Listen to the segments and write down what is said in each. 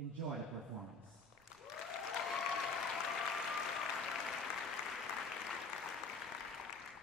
Enjoy the performance.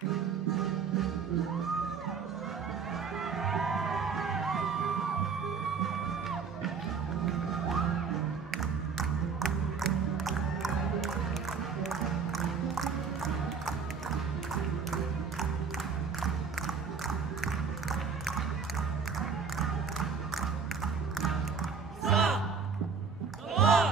Thank.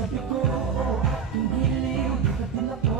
Pagkat ako, oh, aking giliw, pagkat din ako